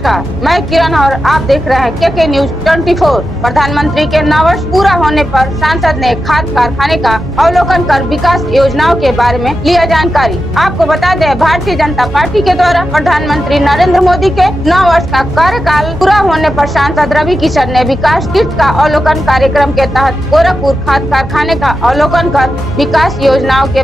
किरण और आप देख रहे हैं के के न्यूज़ 24 प्रधानमंत्री के नौ वर्ष पूरा होने पर सांसद ने खाद कारखाने का अवलोकन कर विकास योजनाओं के बारे में लिया जानकारी। आपको बता दें, भारतीय जनता पार्टी के द्वारा प्रधानमंत्री नरेंद्र मोदी के नौ वर्ष का कार्यकाल पूरा होने पर सांसद रवि किशन ने विकास किट का अवलोकन कार्यक्रम के तहत गोरखपुर खाद कारखाने का अवलोकन कर विकास योजनाओं के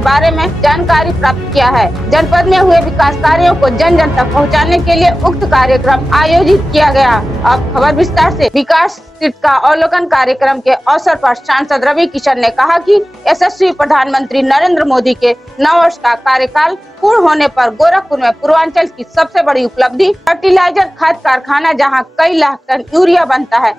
बारे में जानकारी प्राप्त किया है। जनपद में हुए विकास कार्यो को जन जन तक पहुँचाने के लिए उक्त कार्यक्रम आयोजित किया गया। अब खबर विस्तार से विकास का अवलोकन कार्यक्रम के अवसर पर सांसद रवि किशन ने कहा कि यशस्वी प्रधानमंत्री नरेंद्र मोदी के नौ वर्ष का कार्यकाल पूर्ण होने पर गोरखपुर में पूर्वांचल की सबसे बड़ी उपलब्धि फर्टिलाइज़र खाद कारखाना, जहाँ कई लाख टन यूरिया बनता है।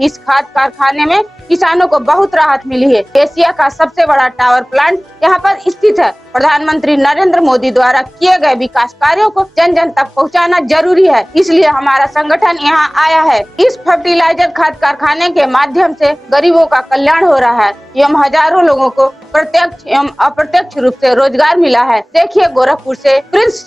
इस खाद कारखाने में किसानों को बहुत राहत मिली है। एशिया का सबसे बड़ा टावर प्लांट यहाँ पर स्थित है। प्रधानमंत्री नरेंद्र मोदी द्वारा किए गए विकास कार्यों को जन जन तक पहुंचाना ज़रूरी है। इसलिए हमारा संगठन यहाँ आया है। इस फर्टिलाइज़र खाद कारखाने के माध्यम से गरीबों का कल्याण हो रहा है। एवं हज़ारों लोगों को प्रत्यक्ष एवं अप्रत्यक्ष रूप से रोज़गार मिला है। देखिए गोरखपुर से प्रिंस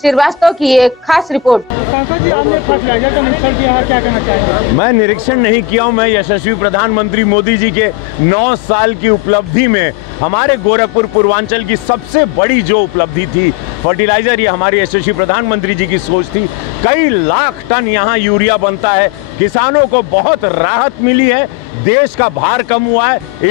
श्रीवास्तव की एक खास रिपोर्ट। जी आपने का निरीक्षण किया क्या कहना चाहेंगे? मैं निरीक्षण नहीं किया हूँ मैं यशस्वी प्रधानमंत्री मोदी जी के 9 साल की उपलब्धि में हमारे गोरखपुर पूर्वांचल की सबसे बड़ी जो उपलब्धि थी फर्टिलाइज़र ये हमारे यशस्वी प्रधानमंत्री जी की सोच थी। कई लाख टन यहाँ यूरिया बनता है किसानों को बहुत राहत मिली है देश का भार कम हुआ है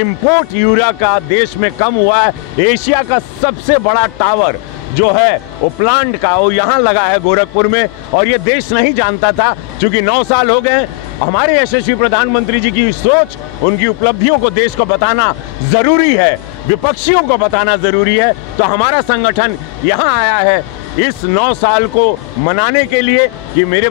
इंपोर्ट यूरिया का देश में कम हुआ है, एशिया का सबसे बड़ा टावर जो है, वो प्लांट का, वो यहाँ लगा है गोरखपुर में। और ये देश नहीं जानता था क्योंकि नौ साल हो गए हमारे यशस्वी प्रधानमंत्री जी की सोच, उनकी उपलब्धियों को देश को बताना ज़रूरी है, विपक्षियों को बताना ज़रूरी है। तो हमारा संगठन यहाँ आया है, इस नौ साल को मनाने के लिए कि मेरे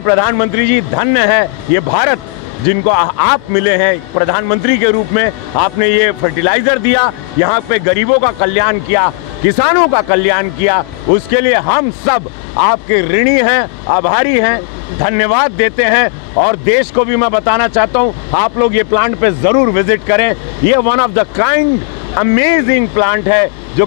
प्रधानमंत्री जी धन्य है, ये भारत जिनको आप मिले हैं प्रधानमंत्री के रूप में, आपने ये फर्टिलाइज़र दिया, यहाँ पे गरीबों का कल्याण किया, किसानों का कल्याण किया, उसके लिए हम सब आपके ऋणी हैं, आभारी हैं, धन्यवाद देते हैं, और देश को भी मैं बताना चाहता हूँ, आप लोग ये प्लांट पे ज़रूर विज़िट करें। ये one of the kind amazing plant है, जो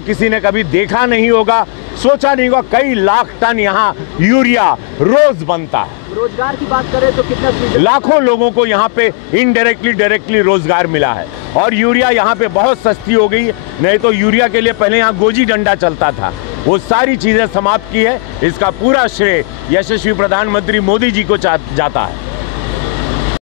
किसी ने कभी देखा नहीं होगा। सोचा नहीं होगा कई लाख टन यहाँ यूरिया रोज बनता है। रोज़गार की बात करें तो कितना लाखों लोगों को यहाँ पे इनडायरेक्टली डायरेक्टली रोज़गार मिला है। और यूरिया यहाँ पे बहुत सस्ती हो गई नहीं तो यूरिया के लिए पहले यहाँ गोजी डंडा चलता था। वो सारी चीज़ें समाप्त की है इसका पूरा श्रेय यशस्वी प्रधानमंत्री मोदी जी को जाता है।